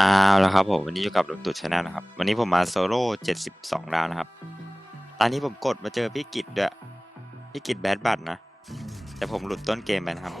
อ้าวแล้วครับผมวันนี้อยู่กับลุงตู่ชาแนลนะครับ วันนี้ผมมาโซโล่72ดาวนะครับ ตอนนี้ผมกดมาเจอพี่กิจด้วยพี่กิจแบดบัตนะ แต่ผมหลุดต้นเกมไปนะครับ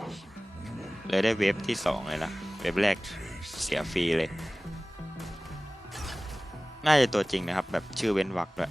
เลยได้เวฟที่2เลยนะเวฟแรกเสียฟรีเลย น่าจะตัวจริงนะครับ แบบชื่อเว้นวรรคด้วย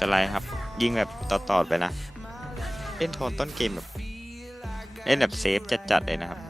จะไรครับ ยิงแบบต่อๆไปนะ เล่นโทนต้นเกมแบบ เล่นแบบเซฟจัดๆเลยนะครับ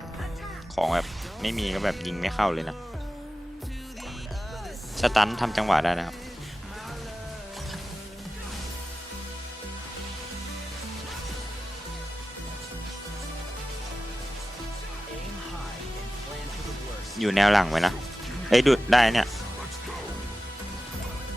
ของแบบไม่มีก็แบบยิงไม่เข้าเลยนะสตันทำจังหวะได้นะครับอยู่แนวหลังไว้นะ เอ้ยดูดได้เนี่ย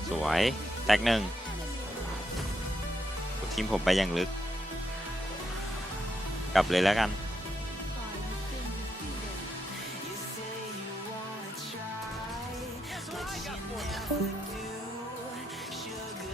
สวย แตกหนึ่ง ทีมผมไปอย่างลึก กลับเลยแล้วกัน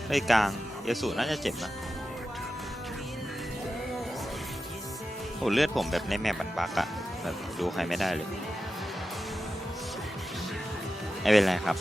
เฮ้กลางเยสูน่าจะเจ็บนะโอ้เลือดผมแบบในแมปบันบักอะแบบดูใครไม่ได้เลย ไม่เป็นไรครับ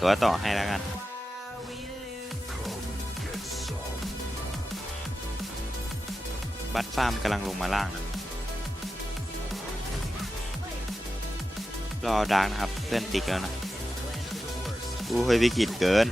ตัวต่อให้แล้วกัน บัตฟาร์มกำลังลงมาล่าง รอดาร์กนะครับ เพื่อนติ๊กแล้วนะอู้เฮ้ยวิกฤตเกิน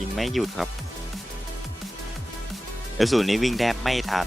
ยิงไม่หยุดครับเอลสูนนี้วิ่งแทบไม่ทัน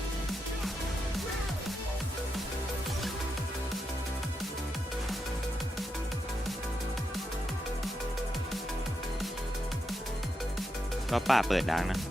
ก็ป่าเปิดดังนะ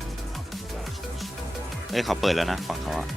เอ้ยเขาเปิดแล้วนะฝั่งเขาอะ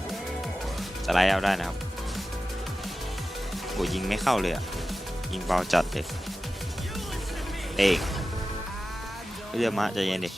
สไลด์เอาได้นะครับโหยิงไม่เข้าเลยอะยิงเบาจัดเลยเอกเรียกมาใจเย็นดิ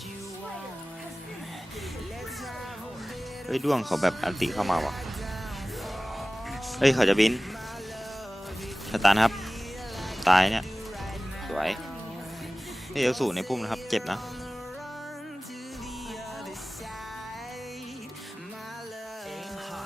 เฮ้ยด้วงเขาแบบอันติเข้ามาวะเฮ้ยเขาจะบินสตาร์ทครับ ตายเนี่ย สวยนี่เอลสูในพุ่มนะครับ เจ็บนะ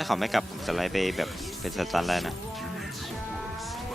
ถ้าเขาไม่กลับผมสไลด์ไปแบบเป็นสตันแล้วนะ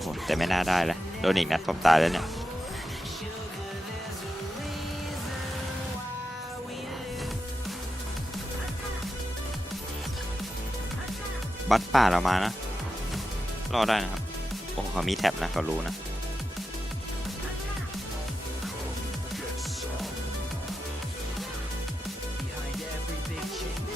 โหแต่ไม่น่าได้แล้วโดนอีกนัดผมตายแล้วเนี่ยบัตป่าเรามานะ รอได้นะครับ โอ้เขามีแท็บนะเขารู้นะ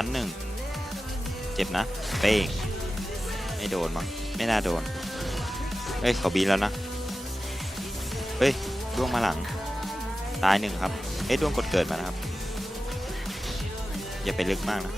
ตันหนึ่งเจ็บนะ เป้ง ไม่โดนมั้งไม่น่าโดน เฮ้ยเขาบีแล้วนะ เฮ้ยด้วงมาหลัง ตายหนึ่งครับเอ้ยด้วงกดเกิดมานะครับ อย่าไปลึกมากนะ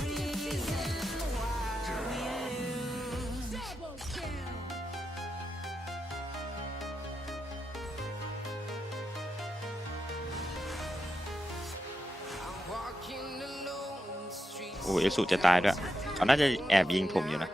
โอ้เอลสุจะตายด้วย เขาน่าจะแอบยิงผมอยู่นะ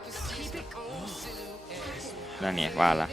นั่นเนี่ยว่าละ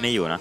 ไม่อยู่นะ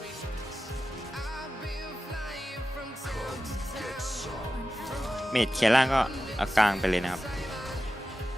เมดเคียร์ล่างก็เอากลางไปเลยนะครับ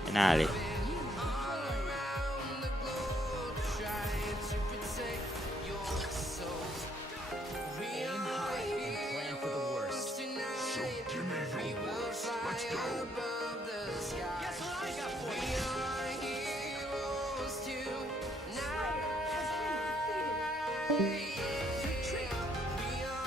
ไม่น่าเลย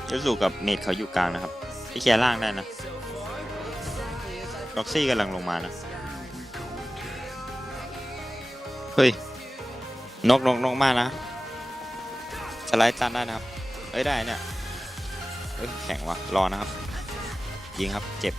เอลสูกับเมดเขาอยู่กลางนะครับพี่เคียร์ล่างได้นะล็อกซี่กำลังลงมานะ เฮ้ย นกนกนกมากนะ สไลด์ตันได้นะครับ เอ้ยได้เนี่ย เอ้ยแข็งวะรอนะครับ ยิงครับ เจ็บ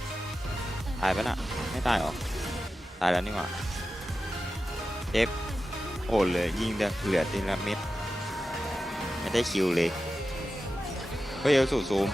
ตายปะน่ะไม่ตายหรอ ตายแล้วนี่หว่าเจ็บโอ้เหลยยิงเดือเหลือทีละเม็ด ได้คิวเลย เฮ้ยเอลสูซูม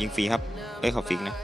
ยิงฟรีครับเฮ้ยเขาฟิกนะ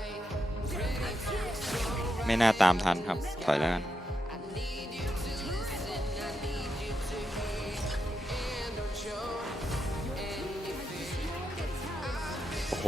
ไม่น่าตามทันครับ ถอยแล้วกัน โอ้โห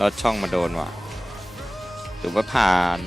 ลอดช่องมาโดนว่ะถือว่าผ่าน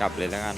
กลับเลยแล้วกัน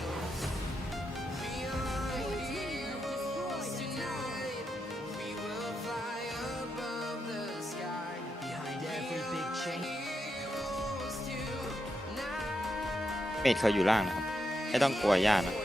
เมดเขาอยู่ล่างนะครับ ไม่ต้องกลัวย่านะ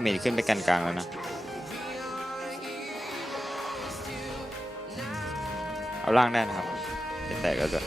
เมดขึ้นไปกันกลางแล้วนะ เอาล่างได้นะครับ ไม่แตกก็จะ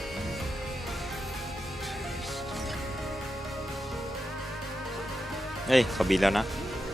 เฮ้ยเขาบินแล้วนะ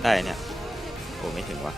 ได้เนี่ย โอ้ไม่ถึงว่ะ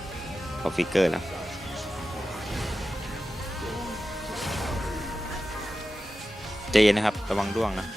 เขาฟิกเกอร์แล้วใจเย็นนะครับ ระวังด้วงนะ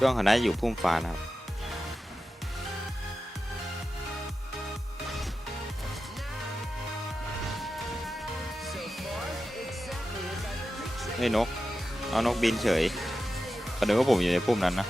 ด้วงเขาน่าจะอยู่พุ่มฟ้านะครับ ฮ้ยนก เอานกบินเฉยเขานึกว่าผมอยู่ในพุ่มนั้นนะ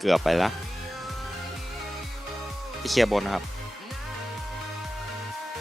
เกือบไปละที่เคลียร์บนนะครับ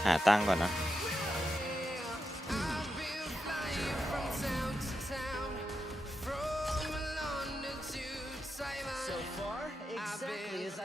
หาตั้งก่อนนะ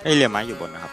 เอ้ยเรียม้าอยู่บนนะครับ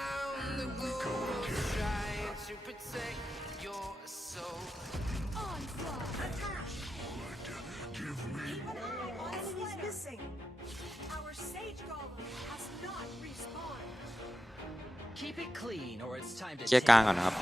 เคลียร์กลางก่อนนะครับ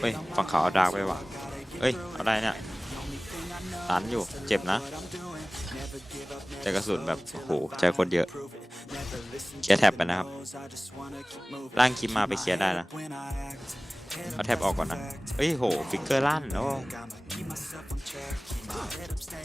เฮ้ย ฝั่งขาวเอาดาร์กไปว่ะเฮ้ย เอาได้เนี่ยตันอยู่ เจ็บนะ แต่กระสุนแบบ โอ้โหใจคนเยอะ เคลียร์แท็บไปนะครับ ล่างคิมมาไปเคลียร์ได้นะ เอาแท็บออกก่อนนะ เฮ้ย โห ฟิกเกอร์ลั่นแล้ว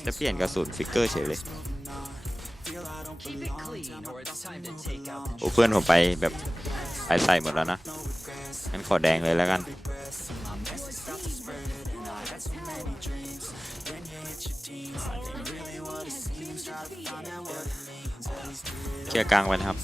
จะเปลี่ยนกระสุนฟิกเกอร์เฉยเลย โอ้เพื่อนผมไปแบบไปใส่หมดแล้วนะงั้นขอแดงเลยแล้วกันเคลียร์กลางไปนะครับ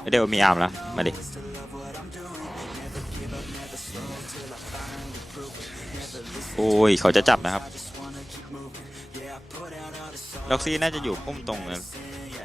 ไม่ได้ว่ามีอาร์มแล้วมาดิโอ้ยเขาจะจับนะครับ ล็อกซี่น่าจะอยู่พุ่มตรง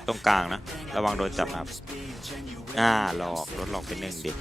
ตรงกลางนะ ระวังโดนจับครับอ่าหลอกรถหลอกเป็นหนึ่งดิ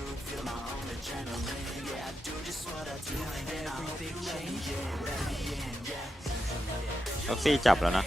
ล็อกซี่จับแล้วนะ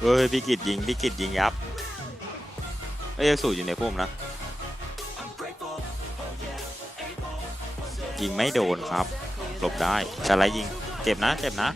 เฮ้ยพี่กิดยิงพี่กิดยิงยับเอ้ยยังสูอยู่ในพุ่มนะ ยิงไม่โดนครับ หลบได้สไลด์ยิง เจ็บนะ เจ็บนะ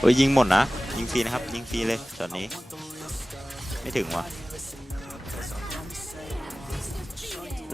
เฮ้ยยิงหมดนะ ยิงฟรีนะครับ ยิงฟรีเลยตอนนี้ ไม่ถึงว่ะ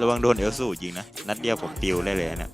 ระวังโดนเอลสูยิงนะ นัดเดียวผมปิวได้เลยเนี่ย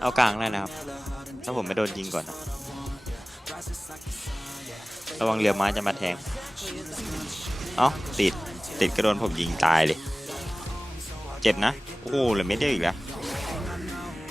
เอากลางได้นะครับ ถ้าผมไม่โดนยิงก่อนนะ ระวังเรือม้าจะมาแทง เอ้าติด ติดกระโดนผมยิงตายเลย เจ็บนะ โอ้โหเหลือเม็ดเดียวอีกแล้ว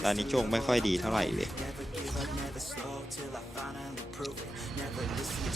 ตอนนี้โชคไม่ค่อยดีเท่าไหร่เลย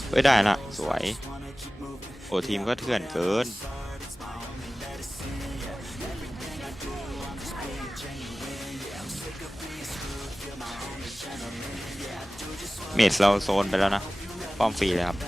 เฮ้ยได้ละสวย โอ้ทีมก็เถื่อนเกิน เมดเราโซนไปแล้วนะ ป้อมฟรีเลยครับ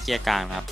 เคลียร์กลางนะครับ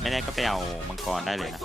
ไม่ได้ก็ไปเอามังกรได้เลยนะ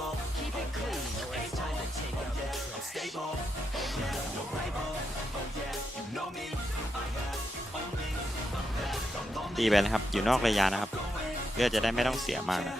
ตีไปนะครับ อยู่นอกระยะนะครับ เลือดจะได้ไม่ต้องเสียมากนะ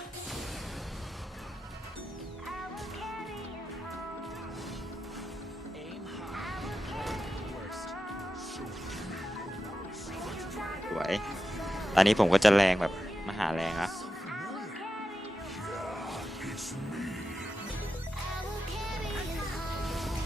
ตอนนี้ผมก็จะแรงแบบมหาแรงละ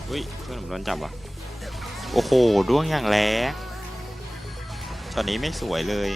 อุ้ยเพื่อนผมโดนจับว่ะ โอ้โหด้วงอย่างแรงช็อตนี้ไม่สวยเลย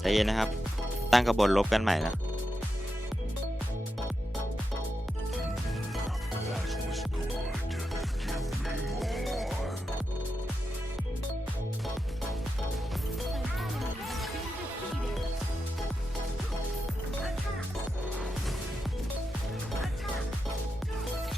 ใจเย็นนะครับ ตั้งกระบวนลบกันใหม่นะ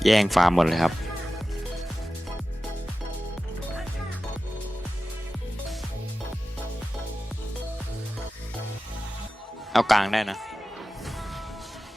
แย่งฟาร์มหมดเลยครับ เอากลางได้นะ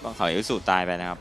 ต้องเขาอิสุตายไปนะครับ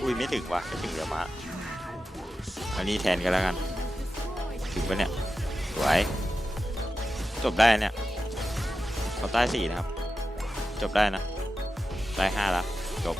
อุ้ยไม่ถึงว่ะไม่ถึงเดี๋ยวมาอันนี้แทนกันแล้วกัน ถึงปะเนี่ย สวย จบได้เนี่ย เขาใต้สี่นะครับ จบได้นะ ได้ห้าแล้ว จบ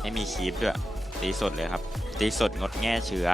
ไม่มีคีปด้วย ตีสดเลยครับ ตีสดงดแง่เชื้อ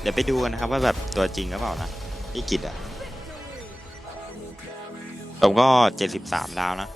เดี๋ยวไปดูกันนะครับว่าแบบตัวจริงหรือเปล่านะพี่กิจอะผมก็ 73 ดาวนะ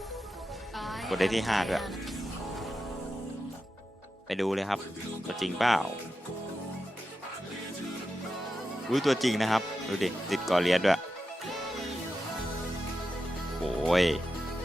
กดได้ที่ 5 ด้วย ไปดูเลยครับ ตัวจริงเปล่า อุ้ยตัวจริงนะครับ ดูดิ ติดกอเลียสด้วยโอ้ย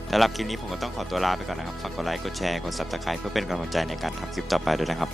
สำหรับคลิปนี้ผมก็ต้องขอตัวลาไปก่อนนะครับ ฝากกดไลค์ กดแชร์ กด subscribe เพื่อเป็นกำลังใจในการทำคลิปต่อไปด้วยนะครับ